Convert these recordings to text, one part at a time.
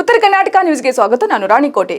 ಉತ್ತರ ಕರ್ನಾಟಕ ನ್ಯೂಸ್ಗೆ ಸ್ವಾಗತ. ನಾನು ರಾಣಿಕೋಟೆ.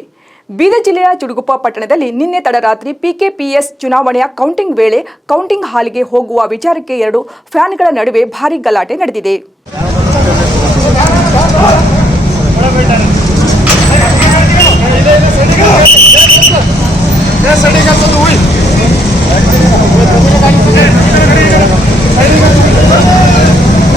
ಬೀದರ್ ಜಿಲ್ಲೆಯ ಚುಡುಗುಪ್ಪ ಪಟ್ಟಣದಲ್ಲಿ ನಿನ್ನೆ ತಡರಾತ್ರಿ ಪಿಕೆಪಿಎಸ್ ಚುನಾವಣೆಯ ಕೌಂಟಿಂಗ್ ವೇಳೆ ಕೌಂಟಿಂಗ್ ಹಾಲ್ಗೆ ಹೋಗುವ ವಿಚಾರಕ್ಕೆ ಎರಡು ಫ್ಯಾನ್ಗಳ ನಡುವೆ ಭಾರಿ ಗಲಾಟೆ ನಡೆದಿದೆ.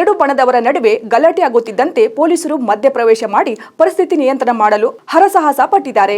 ಎರಡು ಬಣದವರ ನಡುವೆ ಗಲಾಟೆ ಆಗುತ್ತಿದ್ದಂತೆ ಪೊಲೀಸರು ಮಧ್ಯಪ್ರವೇಶ ಮಾಡಿ ಪರಿಸ್ಥಿತಿ ನಿಯಂತ್ರಣ ಮಾಡಲು ಹರಸಾಹಸ ಪಟ್ಟಿದ್ದಾರೆ.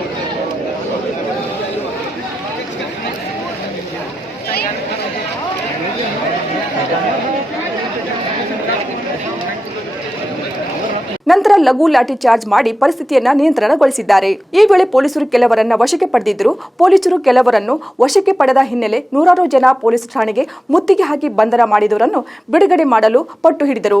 ನಂತರ ಲಘು ಲಾಠಿ ಚಾರ್ಜ್ ಮಾಡಿ ಪರಿಸ್ಥಿತಿಯನ್ನ ನಿಯಂತ್ರಣಗೊಳಿಸಿದ್ದಾರೆ. ಈ ವೇಳೆ ಪೊಲೀಸರು ಕೆಲವರನ್ನ ವಶಕ್ಕೆ ಪಡೆದಿದ್ದರು. ಪೊಲೀಸರು ಕೆಲವರನ್ನು ವಶಕ್ಕೆ ಪಡೆದ ಹಿನ್ನೆಲೆ ನೂರಾರು ಜನ ಪೊಲೀಸ್ ಠಾಣೆಗೆ ಮುತ್ತಿಗೆ ಹಾಕಿ ಬಂಧನ ಮಾಡಿದವರನ್ನು ಬಿಡುಗಡೆ ಮಾಡಲು ಪಟ್ಟು ಹಿಡಿದರು.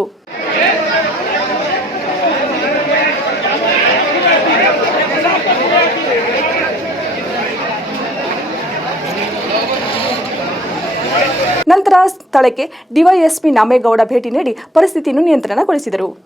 ನಂತರ ಸ್ಥಳಕ್ಕೆ ಡಿವೈಎಸ್ಪಿ ನಾಮೇಗೌಡ ಭೇಟಿ ನೀಡಿ ಪರಿಸ್ಥಿತಿಯನ್ನು ನಿಯಂತ್ರಣಗೊಳಿಸಿದರು.